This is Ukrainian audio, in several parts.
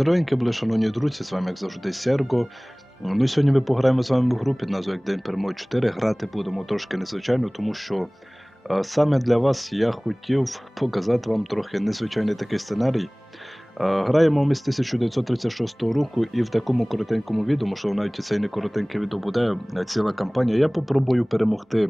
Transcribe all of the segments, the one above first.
Здоровенькі були, шановні друзі, з вами, як завжди, Серго. Ну і сьогодні ми пограємо з вами в гру під назвою День перемоги 4. Грати будемо трошки незвичайно, тому що е, саме для вас я хотів показати вам трохи незвичайний такий сценарій. Е, Граємо ми з 1936 року і в такому коротенькому відео, можливо, навіть цей не коротеньке відео буде е, ціла кампанія. Я попробую перемогти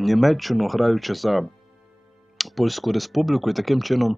Німеччину, граючи за Польську Республіку, і таким чином,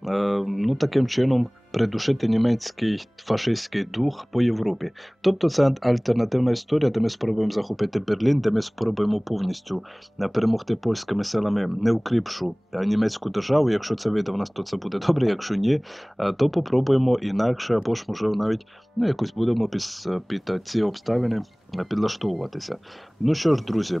ну, таким чином придушити німецький фашистський дух по Європі. Тобто це альтернативна історія, де ми спробуємо захопити Берлін, де ми спробуємо повністю е, перемогти польськими силами неукріпшу е, німецьку державу. Якщо це вийде в нас, то це буде добре. Якщо ні, е, то попробуємо інакше, або ж можливо навіть ну, якось будемо під, під е, ці обставини е, підлаштовуватися. Ну що ж, друзі,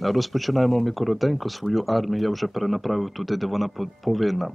розпочинаємо ми коротенько. Свою армію я вже перенаправив туди, де вона повинна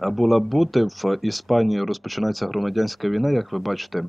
була бути. В Іспанії розпочинається громадянська війна, як ви бачите,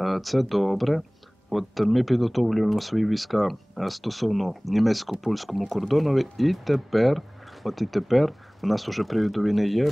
Е, це добре. От ми підготовлюємо свої війська е, стосовно німецько-польському кордону, і тепер, от і тепер, у нас уже привід до війни є.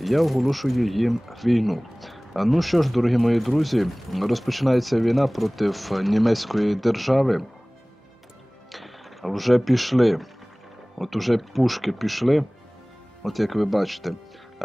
Я оголошую їм війну. Ну що ж, дорогі мої друзі, розпочинається війна проти німецької держави. Вже пішли. От уже пушки пішли, от як ви бачите.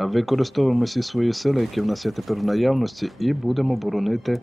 Використовуємо всі свої сили, які в нас є тепер в наявності, і будемо боронити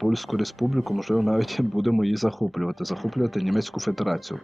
Польську Республіку, можливо, навіть будемо її захоплювати, захоплювати Німецьку Федерацію.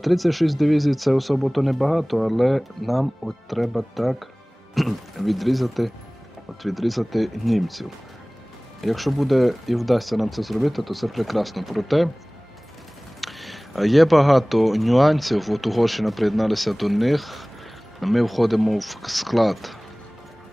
36 дивізій це особо то небагато, але нам от треба так відрізати, от відрізати німців. Якщо буде і вдасться нам це зробити, то це прекрасно. Проте є багато нюансів. От Угорщина приєдналася до них. Ми входимо в склад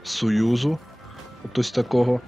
Союзу, ось такого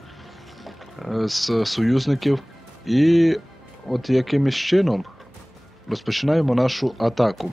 е, з союзників. І от якимось чином розпочинаємо нашу атаку.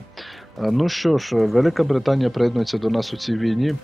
Е, Ну що ж, Велика Британія приєднується до нас у цій війні.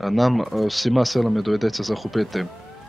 Е, Нам всіма силами доведеться захопити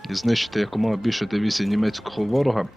і знищити якомога більше дивізій німецького ворога,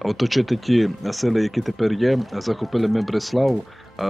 оточити ті сили, які тепер є. Захопили ми Бреславу,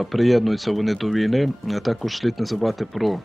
приєднуються вони до війни. Також слід називати про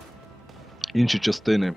інші частини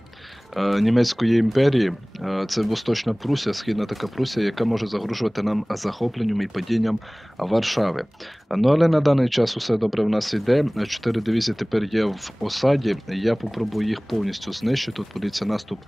е, Німецької імперії. Е, Це Восточна Прусія, східна така Прусія, яка може загрожувати нам захопленням і падінням Варшави. Ну але на даний час усе добре в нас йде. Чотири дивізії тепер є в осаді. Я попробую їх повністю знищити. Тут подивіться наступ.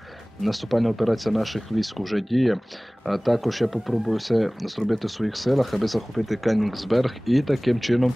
Наступальна операція наших військ вже діє. Також я попробую все зробити в своїх силах, аби захопити Канінгсберг і таким чином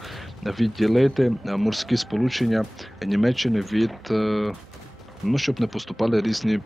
відділити е, морські сполучення Німеччини від. Ну, щоб не поступали різні.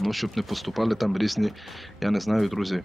Ну, щоб не поступали там різні, я не знаю, друзі,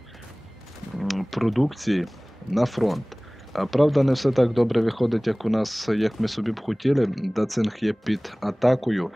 продукції на фронт. А правда, не все так добре виходить, як у нас, як ми собі б хотіли. Дацинг є під атакою.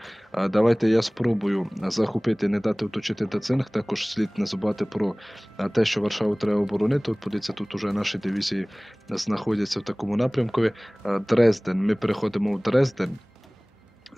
Давайте я спробую захопити, не дати оточити Дацинг. Також слід не забувати про те, що Варшаву треба оборонити. От подивіться, тут уже наші дивізії знаходяться в такому напрямку. Дрезден. Ми переходимо в Дрезден.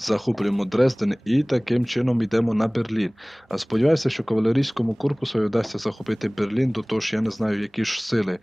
Захоплюємо Дрезден і таким чином йдемо на Берлін. А Сподіваюся, що кавалерійському корпусу вдасться захопити Берлін, до того ж я не знаю, які ж сили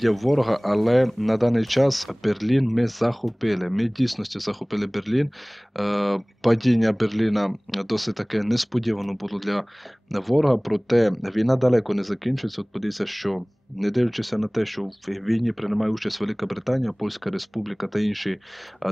є в ворога, але на даний час Берлін ми захопили. Ми дійсності захопили Берлін. Е, Падіння Берліна досить таке несподівано було для ворога, проте війна далеко не закінчиться. От подивіться, що не дивлячись на те, що в війні приймає участь Велика Британія, Польська Республіка та інші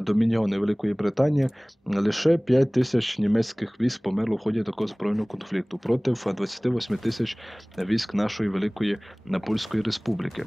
домініони Великої Британії, лише 5 тисяч німецьких військ померло в ході такого збройного конфлікту проти 28 тисяч військ нашої Великої Польської Республіки.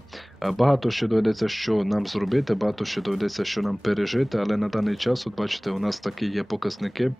Багато ще доведеться, що нам зробити, багато ще доведеться, що нам пережити, але на даний час, от бачите, у нас такі є показники.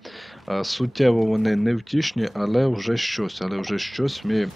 Суттєво вони не втішні, але вже щось, але вже щось ми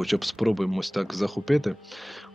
хоча б спробуємо так захопити.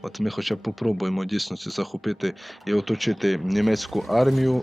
От ми хоча б попробуємо дійсно захопити і оточити німецьку армію,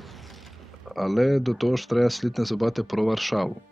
але до того ж треба слід не забувати про Варшаву.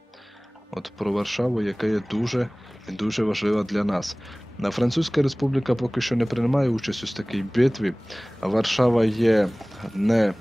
От про Варшаву, яка є дуже і дуже важлива для нас. На Французька Республіка поки що не приймає участь у такій битві, Варшава є не.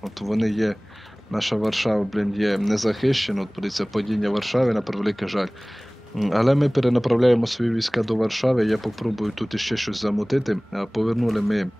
От вони є. Наша Варшава, блін, є незахищена. От подивіться, падіння Варшави, на превеликий жаль. Але ми перенаправляємо свої війська до Варшави. Я попробую тут іще щось замутити. Повернули ми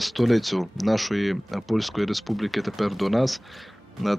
столицю нашої Польської Республіки тепер до нас.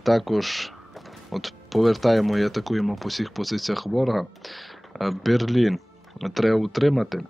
Також от повертаємо і атакуємо по всіх позиціях ворога. Берлін треба утримати.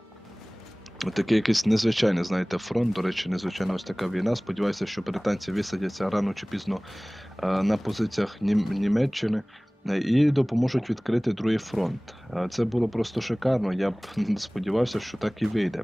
Такий якийсь незвичайний, знаєте, фронт, до речі, незвичайна ось така війна. Сподіваюся, що британці висадяться рано чи пізно на позиціях Німеччини і допоможуть відкрити другий фронт. Е, Це було просто шикарно. Я б сподівався, що так і вийде.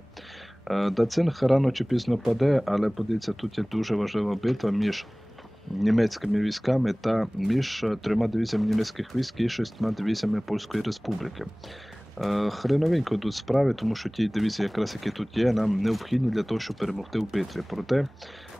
Е, Дацинг рано чи пізно паде, але подивіться, тут є дуже важлива битва між німецькими військами та між е, трьома дивізіями німецьких військ і шістьма дивізіями Польської Республіки. Е, Хреновенько йдуть справи, тому що ті дивізії, якраз які тут є, нам необхідні для того, щоб перемогти в битві. Проте, е,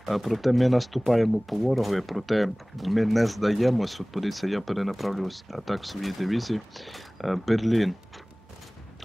проте ми наступаємо по ворогові, проте ми не здаємось. От подивіться, я перенаправлю ось так свої дивізії. Е, Берлін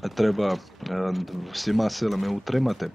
треба е, всіма силами утримати,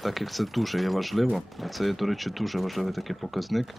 так як це дуже є важливо. Це, до речі, дуже важливий такий показник.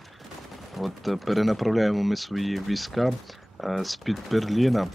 От е, перенаправляємо ми свої війська е, з-під Берліна,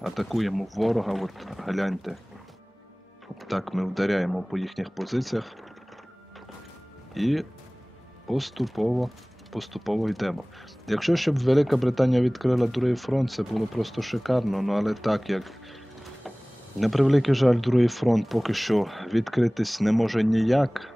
атакуємо ворога. От гляньте. Так ми вдаряємо по їхніх позиціях і поступово, поступово йдемо. Якщо щоб Велика Британія відкрила другий фронт, це було просто шикарно. Ну але так як на превеликий жаль, другий фронт поки що відкритись не може ніяк.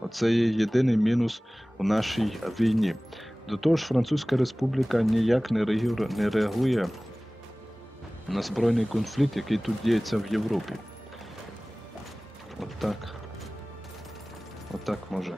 Оце є єдиний мінус у нашій війні. До того ж, Французька Республіка ніяк не реагує, на збройний конфлікт, який тут діється в Європі. От так. От так може.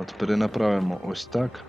От перенаправимо ось так.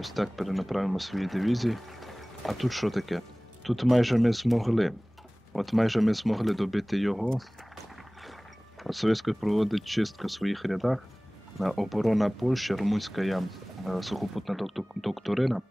Ось так перенаправимо свої дивізії. А тут що таке? Тут майже ми змогли. От майже ми змогли добити його. От Совєтський проводить чистку в своїх рядах. На оборона Польщі, румунська я е, сухопутна докторина.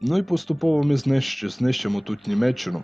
Ну і поступово ми знищ, знищимо тут Німеччину.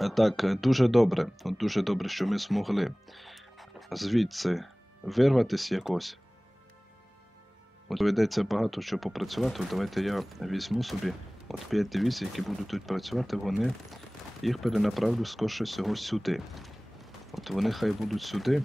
Е, Так, е, дуже добре. Дуже добре, що ми змогли звідси вирватися якось. От доведеться багато що попрацювати. От давайте я візьму собі от 5 дивізій, які будуть тут працювати, вони їх перенаправлю скорше всього сюди. От вони хай будуть сюди.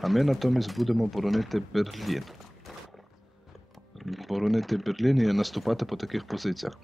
А ми натомість будемо боронити Берлін. Боронити Берлін і наступати по таких позиціях.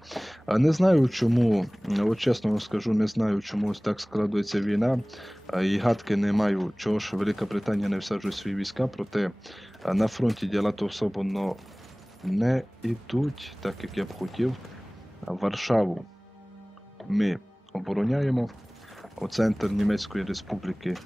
А не знаю чому, от чесно скажу, не знаю, чому ось так складується війна. І гадки не маю, чого ж Велика Британія не всаджує свої війська, проте на фронті діла то особливо не йдуть, так як я б хотів. Варшаву ми обороняємо. У центр Німецької республіки,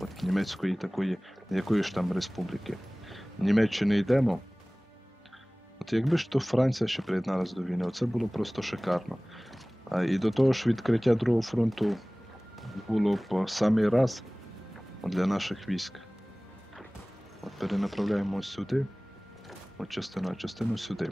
от німецької такої, якої ж там республіки. Німеччини йдемо. От якби ж то Франція ще приєдналась до війни, оце було просто шикарно. А, і до того ж відкриття Другого фронту було б самий раз для наших військ. От перенаправляємо сюди. От частину, частину сюди.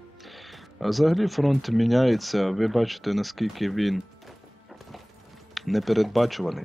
А взагалі фронт міняється. Ви бачите, наскільки він непередбачуваний.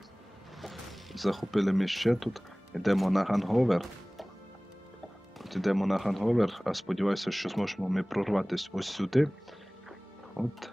Захопили ми ще тут. Йдемо на Ганговер. От йдемо на Ганговер, а сподіваюся, що зможемо ми прорватися ось сюди. От.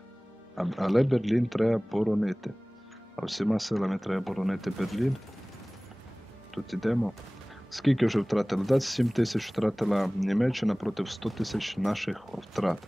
Але Берлін треба боронити. А всіма силами треба боронити Берлін. Тут йдемо. Скільки вже втратили? 27 тисяч втратила Німеччина проти 100 тисяч наших втрат.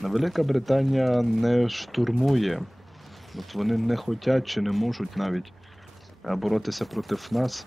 На Велика Британія не штурмує. От вони не хочуть чи не можуть навіть е, боротися проти нас,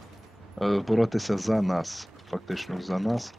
е, боротися за нас, фактично за нас.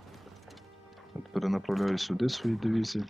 От перенаправляю сюди свої дивізії.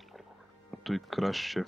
Тут краще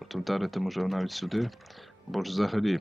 от вдарити може навіть сюди. Бо ж взагалі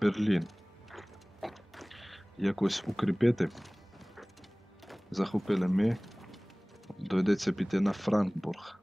Берлін якось укріпити. Захопили ми. Доведеться піти на Франкбург.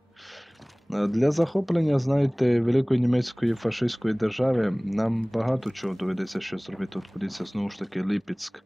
Для захоплення, знаєте, великої німецької фашистської держави нам багато чого доведеться ще зробити. От подивіться, знову ж таки, Липецьк,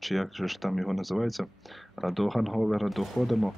чи як же ж там його називається. До Ганговера доходимо.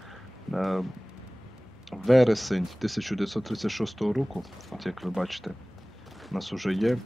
Е, Вересень 1936 року, от як ви бачите, у нас уже є.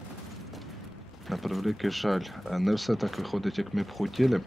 На превеликий жаль, е, не все так виходить, як ми б хотіли.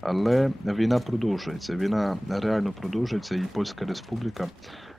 Але війна продовжується. Війна реально продовжується, і Польська Республіка,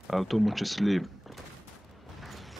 в тому числі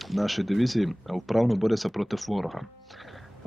наші дивізії, вправно борються проти ворога.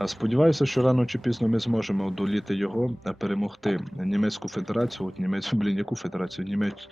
Сподіваюся, що рано чи пізно ми зможемо одоліти його, перемогти Німецьку Федерацію, от німецьку, блін, яку федерацію? Німець,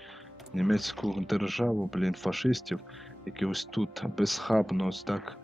німецьку державу, блін, фашистів, які ось тут безхабно ось так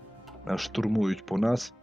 е, штурмують по нас.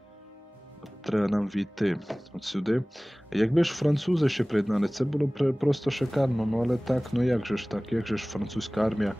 Треба нам війти от сюди. Якби ж французи ще приєднали, це було б просто шикарно. Ну але так, ну як же ж так? Як же ж французька армія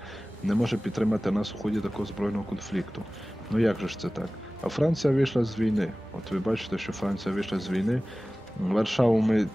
не може підтримати нас у ході такого збройного конфлікту? Ну як же ж це так? А Франція вийшла з війни. От ви бачите, що Франція вийшла з війни. Варшаву ми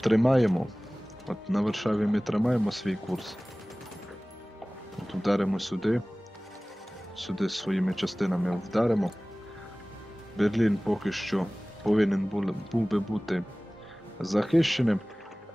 тримаємо. От на Варшаві ми тримаємо свій курс. От вдаримо сюди. Сюди своїми частинами вдаримо. Берлін поки що повинен був, би бути захищеним.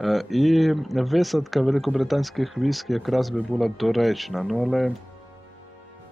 Е, І висадка великобританських військ якраз би була доречна. Ну але,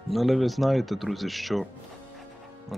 ну, але ви знаєте, друзі, що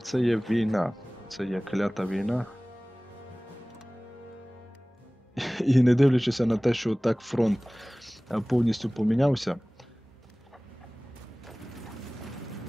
це є війна. Це є клята війна. І не дивлячись на те, що так фронт повністю помінявся.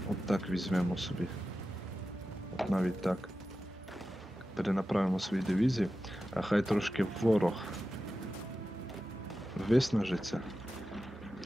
От так візьмемо собі. От навіть так. Перенаправимо свої дивізії, а хай трошки ворог виснажиться.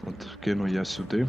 От кину я сюди.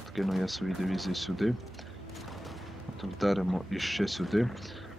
От кину я свої дивізії сюди. От вдаримо іще сюди.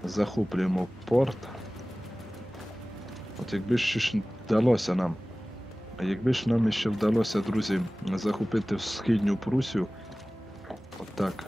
Захоплюємо порт. От якби ж вдалося нам. Якби ж нам ще вдалося, друзі, захопити східню Прусію. Отак.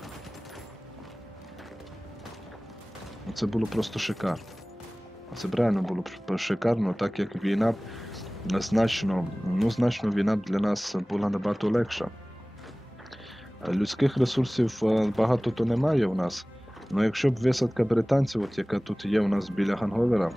Це було просто шикарно. Це реально було б шикарно, так як війна значно, ну значно війна для нас була набагато легша. Людських ресурсів е, багато то немає у нас. Ну якщо б висадка британців, от яка тут є у нас біля Ганговера,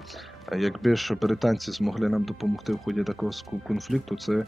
якби ж британці змогли нам допомогти в ході такого конфлікту, це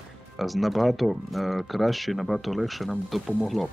набагато е, краще і набагато легше нам допомогло б.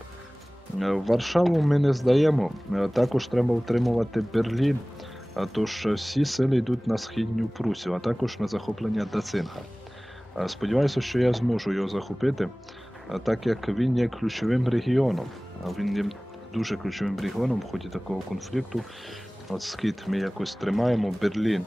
Е, Варшаву ми не здаємо. Е, Також треба утримувати Берлін. Тож всі сили йдуть на східню Прусію, а також на захоплення Дацинга. Е, Сподіваюся, що я зможу його захопити, так як він є ключовим регіоном. Він є дуже ключовим регіоном в ході такого конфлікту. От схід ми якось тримаємо, Берлін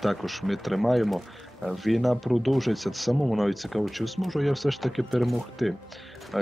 також ми тримаємо. Війна продовжується. Самому навіть цікаво, чи зможу я все ж таки перемогти.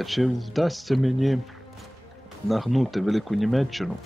Чи вдасться мені нагнути Велику Німеччину?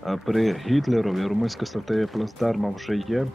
А При Гітлерові румунська стратегія Плацдарма вже є.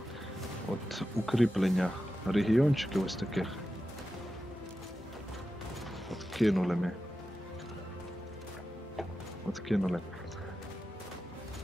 От укріплення регіончиків ось таких. От кинули ми. От кинули.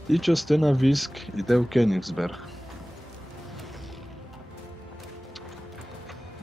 І частина військ йде в Кенігсберг.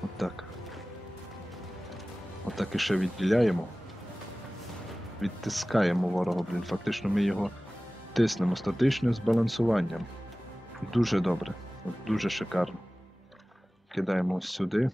От так. От так і ще відділяємо. Відтискаємо ворога, блін. Фактично ми його тиснемо статичним збалансуванням. Дуже добре. Дуже шикарно. Кидаємо сюди.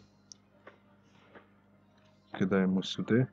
Кидаємо сюди.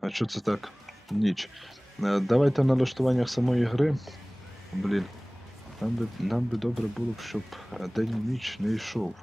А що це так? Ніч. Е, Давайте в налаштуваннях самої гри. Блін. Нам би, нам би добре було б, щоб е, день ніч не йшов.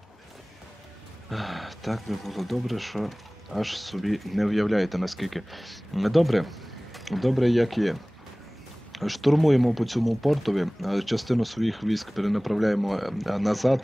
Так би було добре, що аж собі не уявляєте наскільки. М, Добре. Добре, як є. Штурмуємо по цьому портові, е, частину своїх військ перенаправляємо е, назад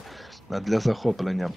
е, для захоплення.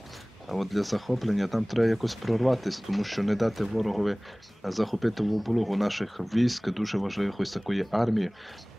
А от для захоплення там треба якось прорватися, тому що не дати ворогові захопити в облогу наших військ, дуже важливих ось такої армії,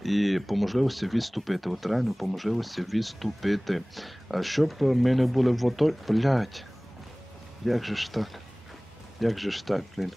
і по можливості відступити. От реально по можливості відступити. А щоб ми не були в ото... Блять. Як же ж так? Як же ж так, блін?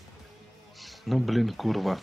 Ну, блін, курва.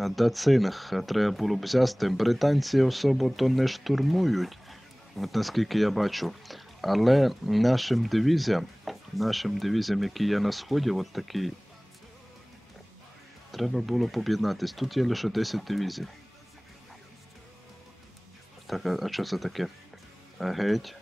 А Дацинг треба було б взяти. Британці особо то не штурмують, от наскільки я бачу. Але нашим дивізіям, нашим дивізіям, які є на сході, от такий. Треба було поб'єднатись. Тут є лише 10 дивізій. Так, а, а що це таке? А, Геть.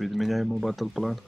Відміняємо батл план.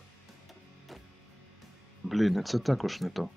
Блін, це також не то.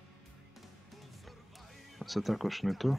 Це також не то.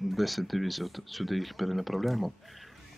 10 дивізій, от сюди їх перенаправляємо.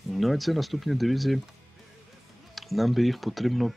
Ну а ці наступні дивізії. Нам би їх потрібно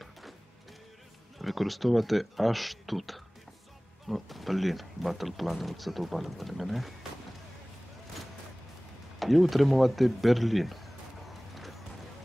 використовувати аж тут. Ну, блін, батл плани от задовбали вони мене. І утримувати Берлін.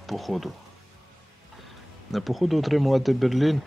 По ходу. На походу утримувати Берлін,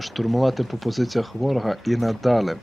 штурмувати по позиціях ворога і надалі.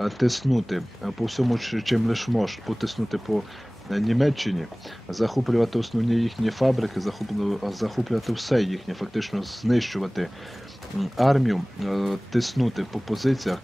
е, тиснути е, по всьому, чим лиш мож, потиснути по е, Німеччині, захоплювати основні їхні фабрики, захоплювати все їхнє, фактично знищувати армію, е, тиснути по позиціях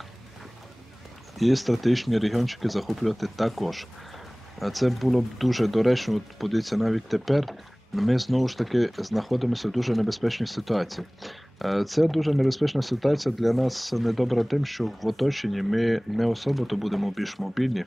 і стратегічні регіончики захоплювати також. Це було б дуже доречно, от подивіться, навіть тепер ми знову ж таки знаходимося в дуже небезпечній ситуації. Е, Це дуже небезпечна ситуація для нас недобра тим, що в оточенні ми не особо то будемо більш мобільні,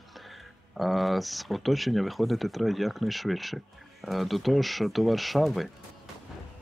а з оточення виходити треба якнайшвидше. Е, До того ж, до Варшави,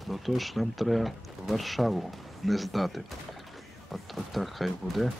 до того ж нам треба Варшаву не здати. От, от так хай буде.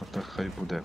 От так хай буде.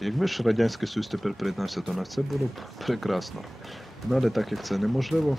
Якби ж Радянський Союз тепер приєднався до нас, це було б прекрасно. Але так як це неможливо,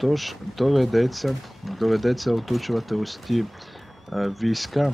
тож доведеться, доведеться оточувати ось ті е, війська,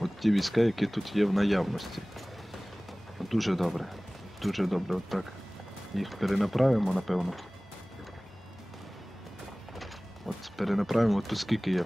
от ті війська, які тут є в наявності. Дуже добре. Дуже добре. От так. Їх перенаправимо, напевно. От перенаправимо, от тут скільки є.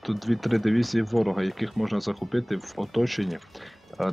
Тут 2-3 дивізії ворога, яких можна захопити в оточенні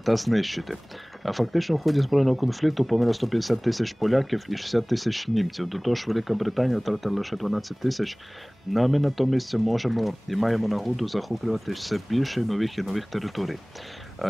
та знищити. А фактично в ході збройного конфлікту померло 150 тисяч поляків і 60 тисяч німців. До того ж, Велика Британія втратила лише 12 тисяч. Ну, а ми натомість можемо і маємо нагоду захоплювати все більше нових і нових територій.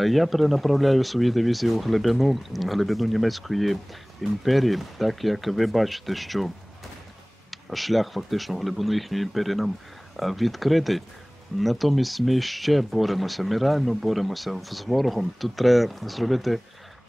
Я перенаправляю свої дивізії у глибину, глибину німецької імперії, так як ви бачите, що шлях фактично в глибину їхньої імперії нам відкритий. Натомість ми ще боремося, ми реально боремося з ворогом. Тут треба зробити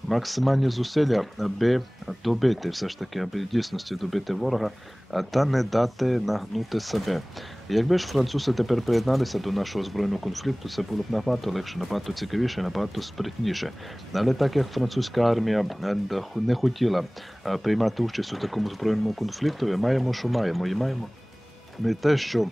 максимальні зусилля, аби добити все ж таки, аби дійсності добити ворога, та не дати нагнути себе. Якби ж французи тепер приєдналися до нашого збройного конфлікту, це було б набагато легше, набагато цікавіше, набагато спритніше. Але так як французька армія е, не хотіла е, приймати участь у такому збройному конфлікті, ми маємо, що маємо, і маємо не те, що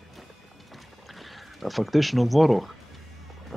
фактично ворог.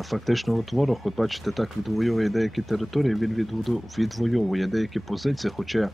Фактично от ворог, от бачите, так відвоює деякі території, він відвоює деякі позиції, хоча,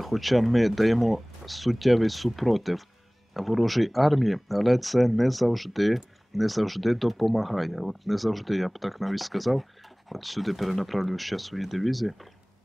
хоча ми даємо суттєвий супротив ворожій армії, але це не завжди, не завжди допомагає. От не завжди, я б так навіть сказав. От сюди перенаправлю ще свої дивізії.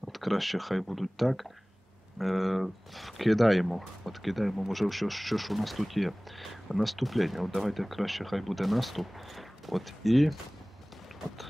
От краще хай будуть так. Е, кидаємо. От кидаємо, може, що, що ж у нас тут є. Наступлення. От давайте краще хай буде наступ. От і. От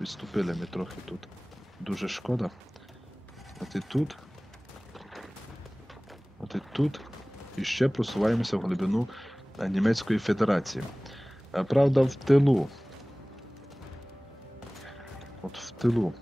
відступили ми трохи тут. Дуже шкода. От і тут. От і тут. І ще просуваємося в глибину е, Німецької Федерації. Правда, в тилу. От в тилу.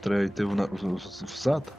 Треба йти в- взад.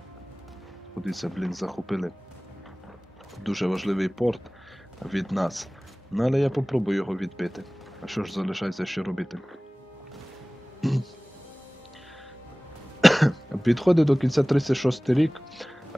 Кудись, блін, захопили дуже важливий порт від нас. Ну, але я попробую його відбити. А що ж залишається ще робити? Підходить до кінця 36 рік.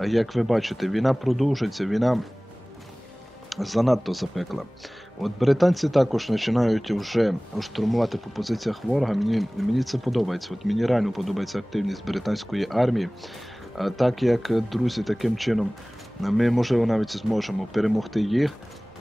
Як ви бачите, війна продовжується, війна занадто запекла. От британці також починають вже штурмувати по позиціях ворога. Мені, мені це подобається. От мені реально подобається активність британської армії. Так як друзі, таким чином ми можливо навіть зможемо перемогти їх.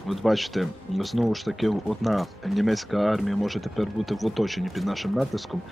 От бачите, знову ж таки, одна німецька армія може тепер бути в оточенні під нашим натиском.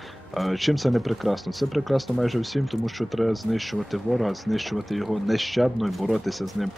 Чим це не прекрасно? Це прекрасно майже всім, тому що треба знищувати ворога, знищувати його нещадно і боротися з ним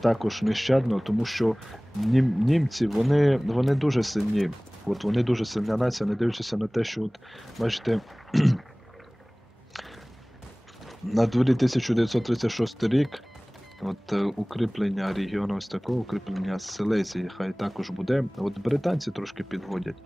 також нещадно, тому що німці вони, вони дуже сильні. От вони дуже сильна нація, не дивлячись на те, що от, бачите. На дворі 1936 рік от е, укріплення регіону ось такого, укріплення Силезії хай також буде. От британці трошки підводять.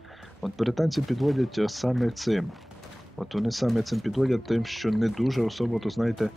От британці підводять е, саме цим. От вони саме цим підводять тим, що не дуже особо, то знаєте,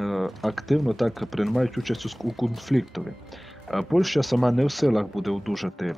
е, активно так приймають участь у, конфліктові. Польща сама не в силах буде одужати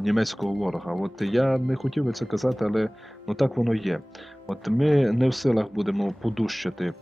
німецького ворога. От я не хотів би це казати, але ну так воно є. От ми не в силах будемо подущати.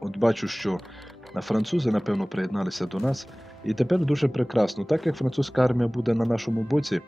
От бачу, що французи, напевно, приєдналися до нас. І тепер дуже прекрасно. Так як французька армія буде на нашому боці,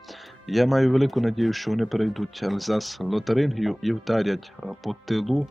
я маю велику надію, що вони перейдуть Альзас Лотарингію і вдарять е, по тилу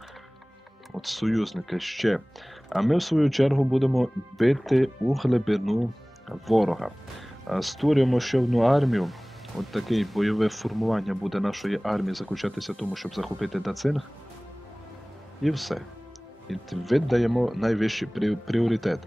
от союзника ще. А ми, в свою чергу, будемо бити у глибину ворога. Е, Створюємо ще одну армію, от таке бойове формування буде нашої армії заключатися в тому, щоб захопити Дацинг. І все. Віддаємо найвищий пріоритет.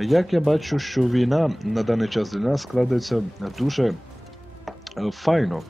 Як я бачу, що війна на даний час для нас складається дуже е, файно.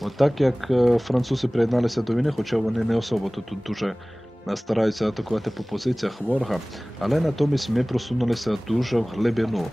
От так як е, французи приєдналися до війни, хоча вони не особо тут, дуже е, стараються атакувати по позиціях ворога, але натомість ми просунулися дуже в глибину.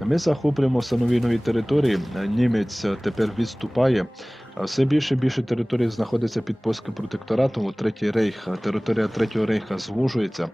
Ми захоплюємо нові нові території. Німець тепер відступає. А Все більше і більше територій знаходиться під польським протекторатом. От Третій рейх, територія Третього рейха звужується.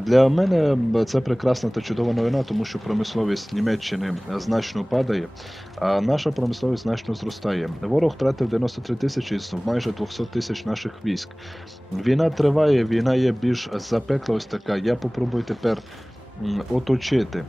Для мене це прекрасна та чудова новина, тому що промисловість Німеччини значно падає, а наша промисловість значно зростає. Ворог втратив 93 тисячі з майже 200 тисяч наших військ. Війна триває, війна є більш запекла ось така. Я попробую тепер оточити.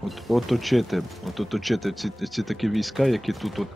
От, оточити, от оточити ці, ці такі війська, які тут от,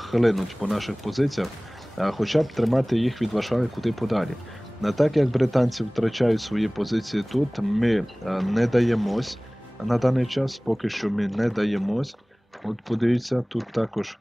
хлинуть по наших позиціях, а, хоча б тримати їх від Варшави куди подалі. Не так як британці втрачають свої позиції тут, ми не даємось на даний час, поки що ми не даємось. От подивіться, тут також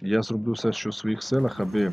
я зроблю все, що в своїх силах, аби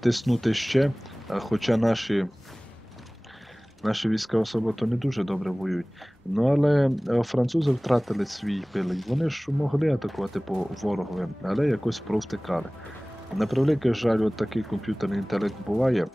тиснути ще, хоча наші. Наші війська особо то не дуже добре воюють. Ну але е, французи втратили свій пилень. Вони ж могли атакувати по ворогові, але якось провтикали. На превеликий жаль, от такий комп'ютерний інтелект буває.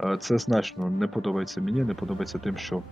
Е, Це значно не подобається мені, не подобається тим, що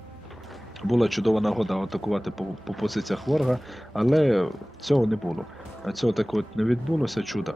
була чудова нагода атакувати по, по позиціях ворога, але цього не було. Цього так от не відбулося чуда.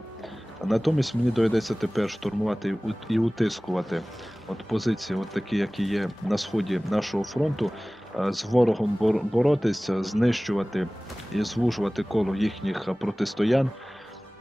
Натомість мені доведеться тепер штурмувати і утискувати от позиції, от такі, які є на сході нашого фронту, е, з ворогом боротися, знищувати і звужувати коло їхніх е, протистоян.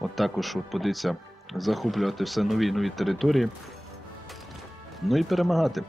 От також, от подивіться, захоплювати все нові і нові території. Ну і перемагати.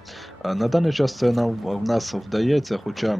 На даний час це нам в нас вдається, хоча,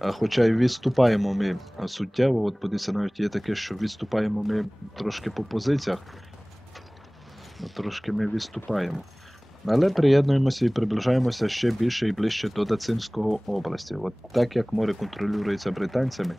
хоча і відступаємо ми суттєво. От подивіться, навіть є таке, що відступаємо ми трошки по позиціях. Трошки ми відступаємо. Але приєднуємося і приближаємося ще більше і ближче до Дацинського області. От так як море контролюється британцями.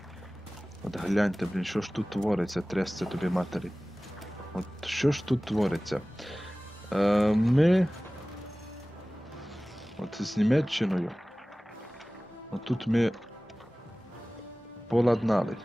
От гляньте, блін, що ж тут твориться, трясся тобі матері. От що ж тут твориться? Е, ми. От з Німеччиною. От тут ми поладнали.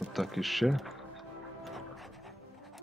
От так іще.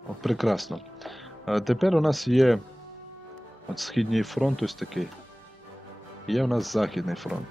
От прекрасно. Тепер у нас є от східний фронт ось такий. Є у нас Західний фронт.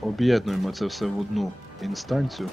Об'єднуємо це все в одну інстанцію.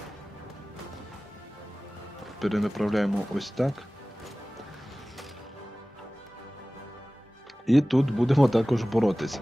Перенаправляємо ось так. І тут будемо також боротись.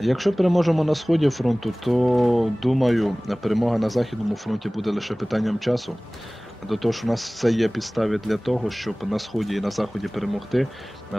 Якщо переможемо на сході фронту, то думаю, перемога на Західному фронті буде лише питанням часу. До того ж, у нас все є підстави для того, щоб на сході і на заході перемогти.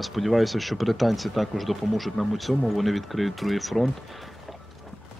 Сподіваюся, що британці також допоможуть нам у цьому. Вони відкриють другий фронт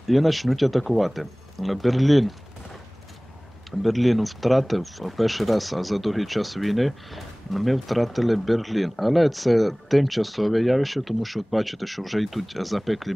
і почнуть атакувати. Берлін. Берлін втратив перший раз за довгий час війни. Ми втратили Берлін. Але це тимчасове явище, тому що от бачите, що вже йдуть запеклі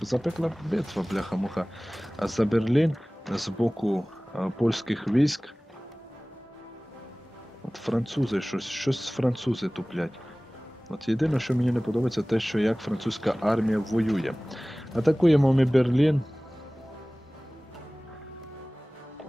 запекла битва, бляха-муха. За Берлін з боку польських військ. От французи, щось, щось французи туплять. От єдине, що мені не подобається, те, що як французька армія воює. Атакуємо ми Берлін.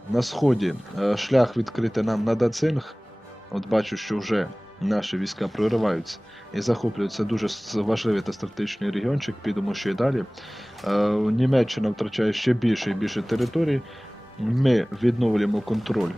На сході е, шлях відкрити нам на Дацинг. От бачу, що вже наші війська прориваються і захоплюються дуже важливий та стратегічний регіончик. Підемо ще й далі. Е, Німеччина втрачає ще більше і більше територій. Ми відновлюємо контроль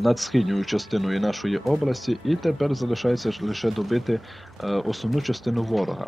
над східньою частиною нашої області, і тепер залишається лише добити е, основну частину ворога.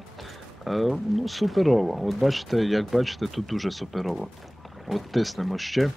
Е, ну, суперово. От бачите, як бачите, тут дуже суперово. От тиснемо ще.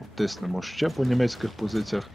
От Тиснемо ще по німецьких позиціях.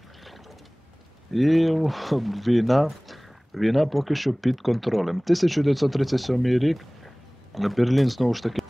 І війна. Війна поки що під контролем. 1937 рік. Берлін знову ж таки.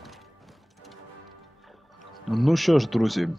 Ну що ж, друзі,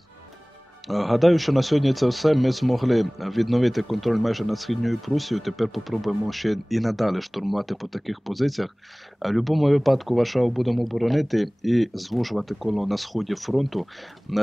Гадаю, що на сьогодні це все. Ми змогли відновити контроль майже над східньою Прусією. Тепер попробуємо ще і надалі штурмувати по таких позиціях. В будь-якому випадку Варшаву будемо оборонити і звужувати коло на сході фронту.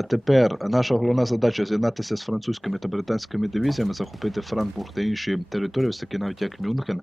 Тепер наша головна задача з'єднатися з французькими та британськими дивізіями, захопити Франкфурт та інші території, ось такі навіть як Мюнхен.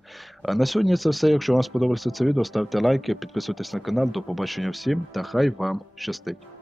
На сьогодні це все. Якщо вам сподобалося це відео, ставте лайки, підписуйтесь на канал. До побачення всім та хай вам щастить.